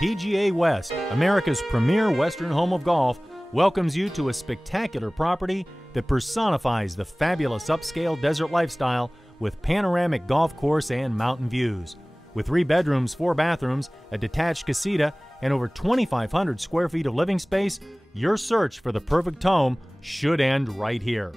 PGA West, America's premier western home of golf, welcomes you to a spectacular property that personifies the fabulous upscale desert lifestyle with panoramic golf course and mountain views. With three bedrooms, four bathrooms, a detached casita, and over 2,500 square feet of living space, your search for the perfect home should end right here.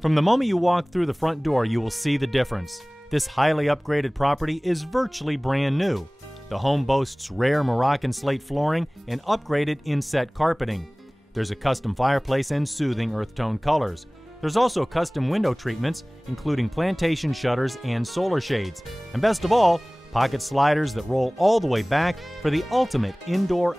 From the moment you walk through the front door, you will see the difference. This highly upgraded property is virtually brand new. The home boasts rare Moroccan slate flooring and upgraded inset carpeting. There's a custom fireplace and soothing earth tone colors. There's also custom window treatments, including plantation shutters and solar shades. And best of all, pocket sliders that roll all the way back for the ultimate indoor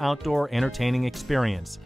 outdoor entertaining experience.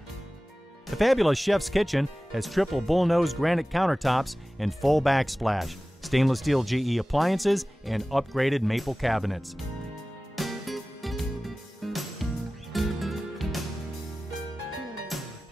The fabulous Chef's Kitchen has triple bullnose granite countertops and full backsplash, stainless steel GE appliances, and upgraded maple cabinets.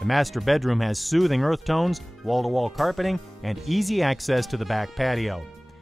Master bedroom has soothing earth tones, wall to wall carpeting, and easy access to the back patio.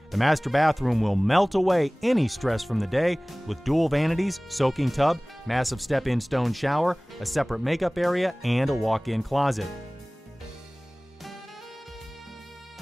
The master bathroom will melt away any stress from the day with dual vanities, soaking tub, massive step in stone shower, a separate makeup area, and a walk in closet.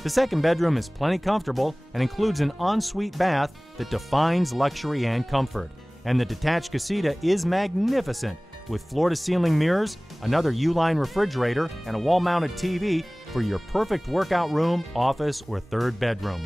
The second bedroom is plenty comfortable and includes an ensuite bath that defines luxury and comfort. And the detached casita is magnificent with floor to ceiling mirrors, another U line refrigerator, and a wall mounted TV for your perfect workout room, office, or third bedroom.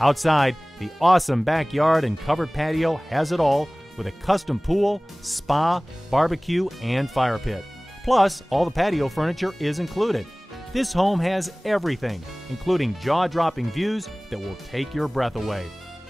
Outside, the awesome backyard and covered patio has it all with a custom pool, spa, barbecue, and fire pit. Plus, all the patio furniture is included. This home has everything, including jaw dropping views that will take your breath away.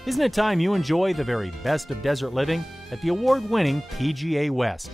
Isn't it time you enjoy the very best of desert living at the award winning PGA West?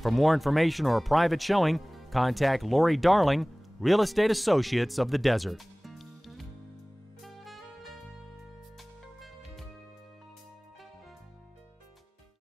For more information or a private showing, contact Lori Darling, Real Estate Associates of the Desert.